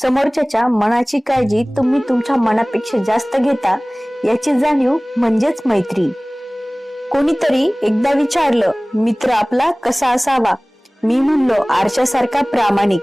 समोरच्याच्या मनाची काळजी तुम्ही तुमच्या मनापेक्षा जास्त घेता याची जाणीव म्हणजेच मैत्री. कोणीतरी एकदा विचारलं मित्र आपला कसा असावा? मी म्हणलो आरशासारखा प्रामाणिक.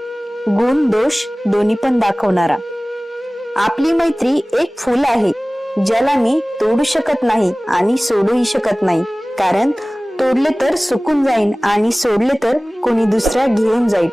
गुण दोष दोन्ही पण दाखवणारा. आपली मैत्री एक फुल आहे ज्याला मी तोडू शकत नाही आणि सोडूही शकत नाही. कारण तोडले तर सुकून जाईन आणि सोडले तर कोणी दुसरा घेऊन जाईल.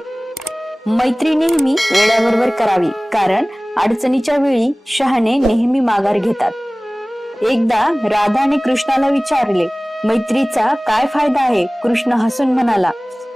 मैत्री नेहमी वेळाबरोबर करावी. कारण अडचणीच्या वेळी शहाणे नेहमी माघार घेतात. एकदा राधाने कृष्णाला विचारले मैत्रीचा काय फायदा आहे? कृष्ण हसून म्हणाला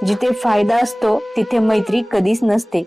जिथे फायदा असतो तिथे मैत्री कधीच नसते.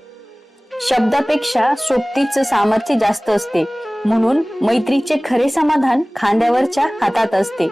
शब्दापेक्षा सोबतीच सामर्थ्य जास्त असते. म्हणून मैत्रीचे खरे समाधान खांद्यावरच्या हातात असते.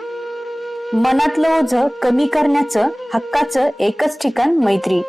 मनातलं ओझ कमी करण्याचं हक्काचं एकच ठिकाण मैत्री.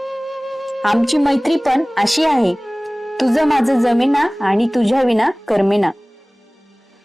आमची मैत्री पण अशी आहे. तुझं माझं जमेना आणि तुझ्या विना कर्मेना.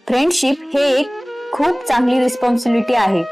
फ्रेंडशिप हे एक खूप चांगली रिस्पॉन्सिबिलिटी आहे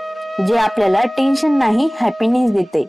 जे आपल्याला टेन्शन नाही हॅपीनेस देते.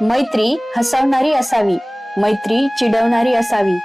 मैत्री हसवणारी असावी मैत्री चिडवणारी असावी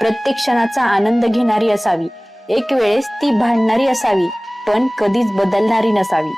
प्रत्येक क्षणाचा आनंद घेणारी असावी एक वेळेस ती भांडणारी असावी पण कधीच बदलणारी नसावी.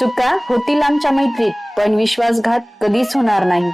चुका होतील आमच्या मैत्रीत पण विश्वासघात कधीच होणार नाही.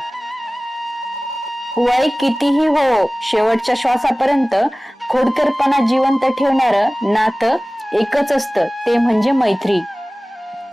वय कितीही हो शेवटच्या श्वासापर्यंत खोडकरपणा जिवंत ठेवणार नातं एकच असतं ते म्हणजे मैत्री.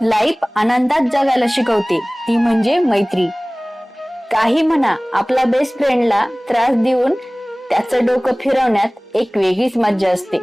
लाईफ आनंदात जगायला शिकवते ती म्हणजे मैत्री. काही म्हणा आपला बेस्ट फ्रेंडला त्रास देऊन त्याचं डोकं फिरवण्यात एक वेगळीच मज्जा असते.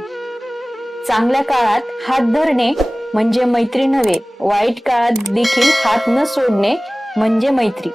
चांगल्या काळात हात धरणे म्हणजे मैत्री नव्हे वाईट काळात देखील हात न सोडणे म्हणजे मैत्री.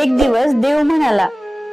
एक दिवस देव म्हणाला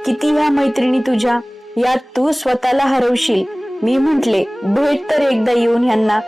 किती ह्या मैत्रिणी तुझ्या? यात तू स्वतःला हरवशील. मी म्हटले भेट तर एकदा येऊन यांना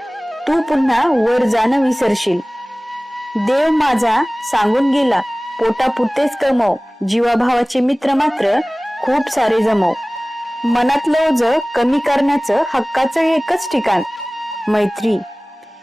तू पुन्हा वर जाणं विसरशील. देव माझा सांगून गेला पोटापुरतेच कमव. जीवाभावाचे मित्र मात्र खूप सारे जमव. मनातलं ओझ कमी करण्याचं हक्काचं एकच ठिकाण. मैत्री.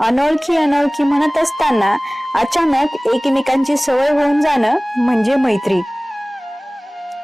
अनोळखी अनोळखी म्हणत असताना अचानक एकमेकांची सवय होऊन जाणं म्हणजे मैत्री.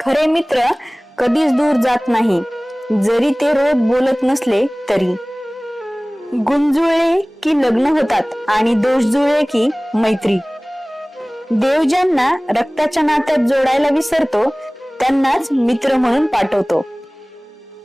खरे मित्र कधीच दूर जात नाही. जरी ते रोज बोलत नसले तरी. गुंजुळे की लग्न होतात आणि दोष जुळले की मैत्री. देव ज्यांना रक्ताच्या नात्यात जोडायला विसरतो त्यांनाच मित्र म्हणून पाठवतो.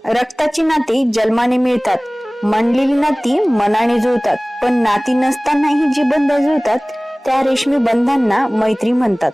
रक्ताची नाती जन्माने मिळतात. मांडलेली नाती मनाने जुळतात. पण नाती नसतानाही जी बंध जुळतात त्या रेशमी बंधांना मैत्री म्हणतात.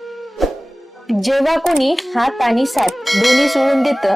जेव्हा कोणी हात आणि साथ दोन्ही सोडून देत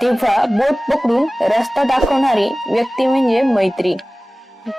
तेव्हा बोट पकडून रस्ता दाखवणारी व्यक्ती म्हणजे मैत्री.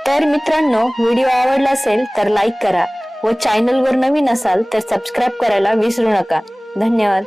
तर मित्रांनो व्हिडिओ आवडला असेल तर लाईक करा व चॅनलवर नवीन असाल तर सबस्क्राईब करायला विसरू नका. धन्यवाद.